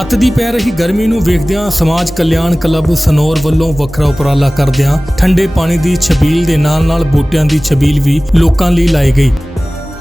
ਅੱਤ ਦੀ ਪੈ ਰਹੀ ਗਰਮੀ ਨੂੰ ਵੇਖਦਿਆਂ ਸਮਾਜ ਕਲਿਆਣ ਕਲੱਬ ਸਨੌਰ ਵੱਲੋਂ ਵੱਖਰਾ ਉਪਰਾਲਾ ਕਰਦਿਆਂ ਠੰਡੇ ਪਾਣੀ ਦੀ ਛਬੀਲ ਦੇ ਨਾਲ-ਨਾਲ ਬੂਟਿਆਂ ਦੀ ਛਬੀਲ ਵੀ ਲੋਕਾਂ ਲਈ ਲਾਈ ਗਈ।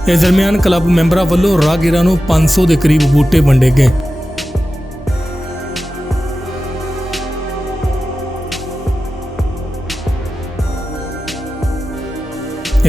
ਇਸ ਦਰਮਿਆਨ ਕਲੱਬ ਮੈਂਬਰਾਂ ਵੱਲੋਂ ਰਾਹਗੀਰਾਂ ਨੂੰ 500 ਦੇ ਕਰੀਬ ਬੂਟੇ ਵੰਡੇ ਗਏ।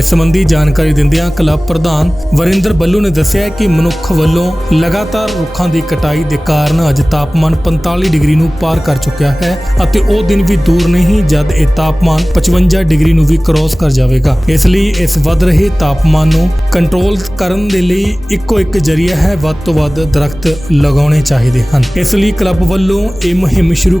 ਇਸ ਸੰਬੰਧੀ ਜਾਣਕਾਰੀ ਦਿੰਦਿਆਂ ਕਲੱਬ ਪ੍ਰਧਾਨ ਵਰਿੰਦਰ ਬੱਲੂ ਨੇ ਦੱਸਿਆ ਕਿ ਮਨੁੱਖ ਵੱਲੋਂ ਲਗਾਤਾਰ ਰੁੱਖਾਂ ਦੀ ਕਟਾਈ ਦੇ ਕਾਰਨ ਅੱਜ ਤਾਪਮਾਨ 45 ਡਿਗਰੀ ਨੂੰ ਪਾਰ ਕਰ ਚੁੱਕਿਆ ਹੈ ਅਤੇ ਉਹ ਦਿਨ ਵੀ ਦੂਰ ਨਹੀਂ, ਜਦ ਇਹ ਤਾਪਮਾਨ 55 ਡਿਗਰੀ ਨੂੰ ਵੀ ਕ੍ਰਾਸ ਕਰ ਜਾਵੇਗਾ। ਇਸ ਲਈ ਇਸ ਵੱਧ ਰਹੇ ਤਾਪਮਾਨ ਨੂੰ ਕੰਟਰੋਲ ਕਰਨ ਦੇ ਲਈ ਇੱਕੋ ਇੱਕ ਜਰੀਆ ਹੈ, ਵੱਧ ਤੋਂ ਵੱਧ ਦਰਖਤ ਲਗਾਉਣੇ ਚਾਹੀਦੇ ਹਨ। ਇਸ ਲਈ ਕਲੱਬ ਵੱਲੋਂ ਇਹ ਮੁਹਿੰਮ ਸ਼ੁਰੂ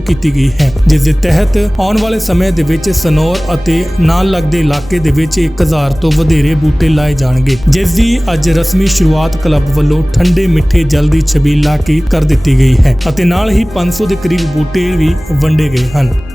ਕੀਤੀ ਗਈ ਹੈ, ਜਿਸ ਦੇ ਤਹਿਤ ਆਉਣ ਵਾਲੇ ਸਮੇਂ ਦੇ ਵਿੱਚ ਸਨੌਰ ਅਤੇ ਨਾਲ ਲੱਗਦੇ ਇਲਾਕੇ ਦੇ ਵਿੱਚ 1000 ਤੋਂ ਵਧੇਰੇ ਬੂਟੇ ਲਾਏ ਜਾਣਗੇ। ਜਿਸ ਦੀ ਅੱਜ ਰਸਮੀ ਸ਼ੁਰੂਆਤ ਕਲੱਬ ਵੱਲੋਂ ਠੰਡੇ ਮਿੱਠੇ ਜਲ ਦੀ ਛਬੀਲ ਲਾ ਕੇ ਕਰ ਦਿੱਤੀ ਗਈ ਹੈ ਅਤੇ ਨਾਲ ਹੀ 500 ਦੇ ਕਰੀਬ ਬੂਟੇ ਵੀ ਵੰਡੇ ਗਏ ਹਨ।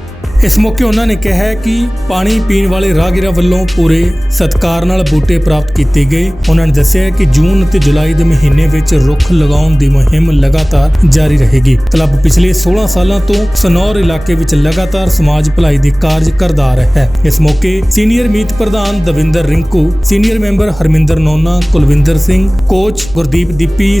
ਇਸ ਮੌਕੇ ਉਹਨਾਂ ਨੇ ਕਿਹਾ ਹੈ ਕਿ ਪਾਣੀ ਪੀਣ ਵਾਲੇ ਰਾਹਗੀਰਾਂ ਵੱਲੋਂ ਪੂਰੇ ਸਤਿਕਾਰ ਨਾਲ ਬੂਟੇ ਪ੍ਰਾਪਤ ਕੀਤੇ ਗਏ। ਉਹਨਾਂ ਨੇ ਦੱਸਿਆ ਕਿ ਜੂਨ ਅਤੇ ਜੁਲਾਈ ਦੇ ਮਹੀਨੇ ਵਿੱਚ ਰੁੱਖ ਲਗਾਉਣ ਦੀ ਮੁਹਿੰਮ ਲਗਾਤਾਰ ਜਾਰੀ ਰਹੇਗੀ। ਕਲੱਬ ਪਿਛਲੇ 16 ਸਾਲਾਂ ਤੋਂ ਸਨੌਰ ਇਲਾਕੇ ਵਿੱਚ ਲਗਾਤਾਰ ਸਮਾਜ ਭਲਾਈ ਦੇ ਕਾਰਜ ਕਰਦਾ ਆ ਰਿਹਾ ਹੈ। ਇਸ ਮੌਕੇ ਸੀਨੀਅਰ ਮੀਤ ਪ੍ਰਧਾਨ Davinder Rinku, senior member Harminder Nona, Kulwinder Singh, coach Gurdeep Deepi,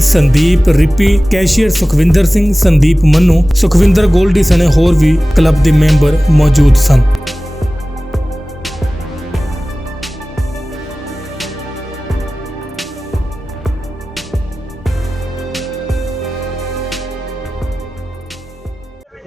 Sandeep Rippy, cashier Sukhwinder Singh, Sandeep Mannu, Sukhwinder Goldy ਸਣੇ ਹੋਰ ਵੀ ਕਲੱਬ ਦੇ ਮੈਂਬਰ ਮੌਜੂਦ ਸਨ।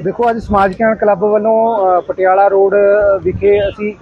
ਦੇਖੋ, ਅੱਜ ਸਮਾਜ ਕਲਿਆਣ ਕਲੱਬ ਵੱਲੋਂ ਪਟਿਆਲਾ ਰੋਡ ਵਿਖੇ ਅਸੀਂ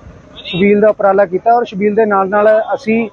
ਸ਼ਬੀਲ ਦਾ ਉਪਰਾਲਾ ਕੀਤਾ ਔਰ ਸ਼ਬੀਲ ਦੇ ਨਾਲ ਨਾਲ ਅਸੀਂ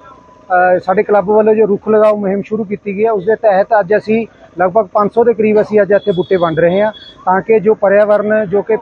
ਸਾਡੇ ਕਲੱਬ ਵੱਲੋਂ ਜੋ ਰੁੱਖ ਲਗਾਓ ਮੁਹਿੰਮ ਸ਼ੁਰੂ ਕੀਤੀ ਗਈ ਹੈ, ਉਸ ਦੇ ਤਹਿਤ ਅੱਜ ਅਸੀਂ ਲਗਭਗ 500 ਦੇ ਕਰੀਬ ਅਸੀਂ ਅੱਜ ਇੱਥੇ ਬੂਟੇ ਵੰਡ ਰਹੇ ਹਾਂ ਤਾਂ ਕਿ ਜੋ ਪਰਿਆਵਰਨ, ਜੋ ਕਿ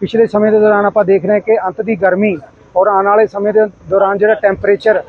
ਪਿਛਲੇ ਸਮੇਂ ਦੇ ਦੌਰਾਨ ਆਪਾਂ ਦੇਖ ਰਹੇ ਹਾਂ ਕਿ ਅੰਤ ਦੀ ਗਰਮੀ ਔਰ ਆਉਣ ਵਾਲੇ ਸਮੇਂ ਦੇ ਦੌਰਾਨ ਜਿਹੜਾ ਟੈਂਪਰੇਚਰ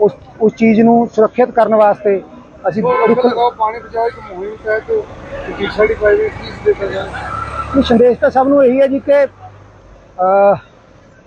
ਉਸ ਉਸ ਚੀਜ਼ ਨੂੰ ਸੁਰੱਖਿਅਤ ਕਰਨ ਵਾਸਤੇ ਅਸੀਂ ਰੁੱਖ ਲਗਾਓ ਪਾਣੀ ਬਚਾਓ ਇੱਕ ਮੁਹਿੰਮ ਤਹਿਤ ਕਿ ਸਾਡੀ ਪ੍ਰਾਈਵੇਟ ਫੀਸ ਦਿੱਤਾ ਜਾਏ ਇਹ ਸੰਦੇਸ਼ ਤਾਂ ਸਭ ਨੂੰ ਇਹੀ ਹੈ ਜੀ ਕਿ ਅ,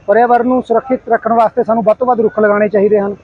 ਪਰਿਆਵਰਨ ਨੂੰ ਸੁਰੱਖਿਅਤ ਰੱਖਣ ਵਾਸਤੇ ਸਾਨੂੰ ਵੱਧ ਤੋਂ ਵੱਧ ਰੁੱਖ ਲਗਾਉਣੇ ਚਾਹੀਦੇ ਹਨ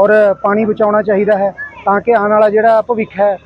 ਔਰ ਪਾਣੀ ਬਚਾਉਣਾ ਚਾਹੀਦਾ ਹੈ ਤਾਂ ਕਿ ਆਉਣ ਵਾਲਾ ਜਿਹੜਾ ਭਵਿੱਖ ਹੈ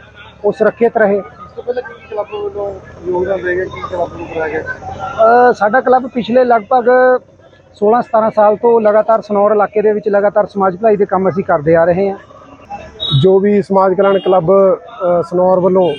ਉਹ ਸੁਰੱਖਿਅਤ ਰਹੇ। ਕਲੱਬ ਵੱਲੋਂ ਯੋਗਦਾਨ ਦੇ ਗਿਆ ਕੀ ਕਲੱਬ ਨੂੰ ਕਰਾਇਆ ਗਿਆ? ਅ, ਸਾਡਾ ਕਲੱਬ ਪਿਛਲੇ ਲਗਭਗ 16-17 ਸਾਲ ਤੋਂ ਲਗਾਤਾਰ ਸਨੌਰ ਇਲਾਕੇ ਦੇ ਵਿੱਚ ਲਗਾਤਾਰ ਸਮਾਜ ਭਲਾਈ ਦੇ ਕੰਮ ਅਸੀਂ ਕਰਦੇ ਆ ਰਹੇ ਹਾਂ। ਜੋ ਵੀ ਸਮਾਜ ਕਲਿਆਣ ਕਲੱਬ ਸਨੌਰ ਵੱਲੋਂ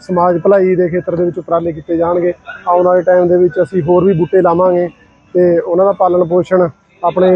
ਸਮਾਜ ਭਲਾਈ ਦੇ ਖੇਤਰ ਦੇ ਵਿੱਚ ਉਪਰਾਲੇ ਕੀਤੇ ਜਾਣਗੇ। ਆਉਣ ਵਾਲੇ ਟਾਈਮ ਦੇ ਵਿੱਚ ਅਸੀਂ ਹੋਰ ਵੀ ਬੂਟੇ ਲਾਵਾਂਗੇ ਤੇ ਉਹਨਾਂ ਦਾ ਪਾਲਣ ਪੋਸ਼ਣ ਆਪਣੇ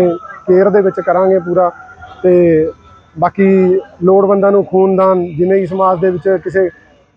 ਕੇਅਰ ਦੇ ਵਿੱਚ ਕਰਾਂਗੇ ਪੂਰਾ ਤੇ ਬਾਕੀ ਲੋੜਵੰਦਾਂ ਨੂੰ ਖੂਨਦਾਨ ਜਿਵੇਂ ਹੀ ਸਮਾਜ ਦੇ ਵਿੱਚ ਕਿਸੇ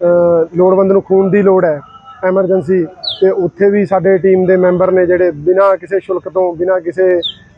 ਲੋੜਵੰਦ ਨੂੰ ਖੂਨ ਦੀ ਲੋੜ ਹੈ ਐਮਰਜੈਂਸੀ ਤੇ ਉੱਥੇ ਵੀ ਸਾਡੇ ਟੀਮ ਦੇ ਮੈਂਬਰ ਨੇ ਜਿਹੜੇ ਬਿਨਾਂ ਕਿਸੇ ਸ਼ੁਲਕ ਤੋਂ, ਬਿਨਾਂ ਕਿਸੇ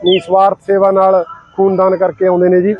ਨਿਸਵਾਰਥ ਸੇਵਾ ਨਾਲ ਖੂਨਦਾਨ ਕਰਕੇ ਆਉਂਦੇ ਨੇ ਜੀ।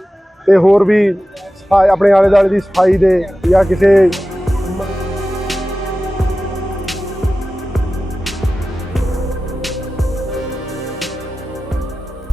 ਤੇ ਹੋਰ ਵੀ ਸਫ਼ਾਈ, ਆਪਣੇ ਆਲੇ ਦੁਆਲੇ ਦੀ ਸਫ਼ਾਈ ਦੇ ਜਾਂ ਕਿਸੇ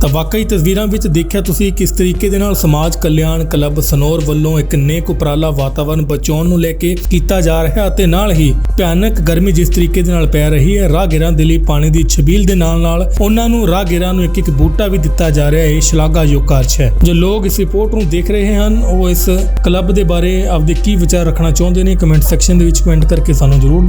ਤਾਂ ਵਾਕਈ ਤਸਵੀਰਾਂ ਵਿੱਚ ਦੇਖਿਆ ਤੁਸੀਂ ਕਿਸ ਤਰੀਕੇ ਦੇ ਨਾਲ ਸਮਾਜ ਕਲਿਆਣ ਕਲੱਬ ਸਨੌਰ ਵੱਲੋਂ ਇੱਕ ਨੇਕ ਉਪਰਾਲਾ ਵਾਤਾਵਰਣ ਬਚਾਉਣ ਨੂੰ ਲੈ ਕੇ ਕੀਤਾ ਜਾ ਰਿਹਾ ਅਤੇ ਨਾਲ ਹੀ ਭਿਆਨਕ ਗਰਮੀ ਜਿਸ ਤਰੀਕੇ ਦੇ ਨਾਲ ਪੈ ਰਹੀ ਹੈ, ਰਾਹਗੀਰਾਂ ਦੇ ਲਈ ਪਾਣੀ ਦੀ ਛਬੀਲ ਦੇ ਨਾਲ ਨਾਲ ਉਹਨਾਂ ਨੂੰ ਰਾਹਗੀਰਾਂ ਨੂੰ ਇੱਕ ਇੱਕ ਬੂਟਾ ਵੀ ਦਿੱਤਾ ਜਾ ਰਿਹਾ ਹੈ, ਇਹ ਸ਼ਲਾਘਾਯੋਗ ਕਾਰਜ ਹੈ। ਜੋ ਲੋਕ ਇਸ ਰਿਪੋਰਟ ਨੂੰ ਦੇਖ ਰਹੇ ਹਨ, ਉਹ ਇਸ ਕਲੱਬ ਦੇ ਬਾਰੇ ਆਪਦੇ ਕੀ ਵਿਚਾਰ ਰੱਖਣਾ ਚਾਹੁੰਦੇ ਨੇ, ਕਮੈਂਟ ਸੈਕਸ਼ਨ ਦੇ ਵਿੱਚ ਕਮੈਂਟ ਕਰਕੇ ਸਾਨੂੰ ਜ਼ਰੂਰ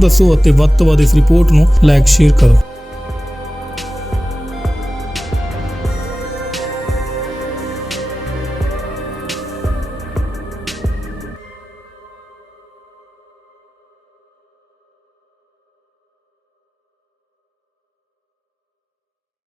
ਦੱਸੋ ਅਤੇ ਵੱਧ ਤੋਂ ਵੱਧ ਇਸ ਰਿਪੋਰਟ ਨੂੰ ਲਾਈਕ ਸ਼ੇਅਰ ਕਰੋ।